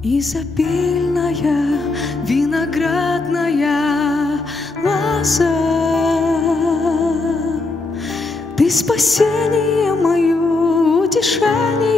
Изобильная виноградная лоза. Ты спасение мое, утешение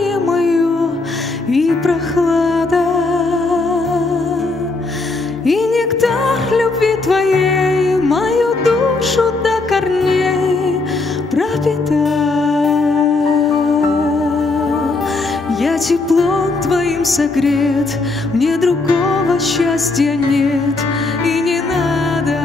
теплом Твоим согрет, мне другого счастья нет и не надо.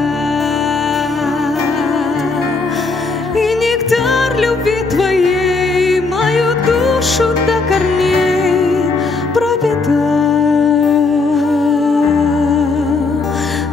И нектар любви Твоей мою душу до корней пропитал.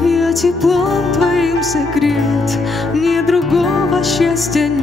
Я теплом Твоим согрет, мне другого счастья нет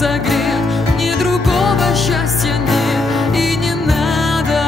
согрет, мне другого счастья нет и не надо.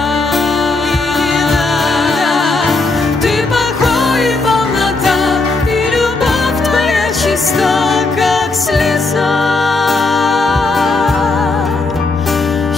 И не надо. Ты покой и полнота, и любовь твоя чиста, как слеза.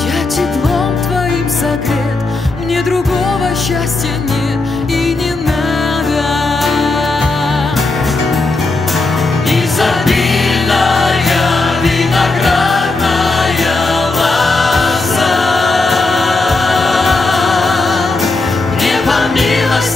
Я теплом твоим согрет, мне другого счастья нет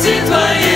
милости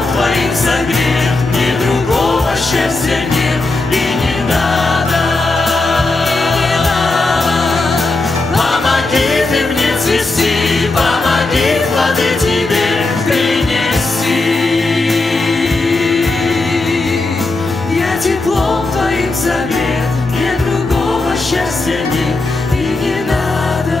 и не надо.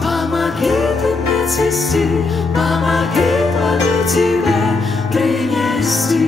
Помоги мне цвести, помоги плоды тебе принести.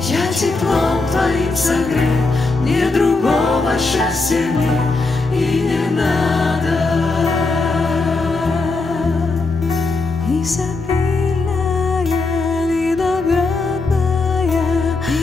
Я теплом твоим согрет, мне другого счастья нет и не надо.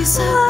so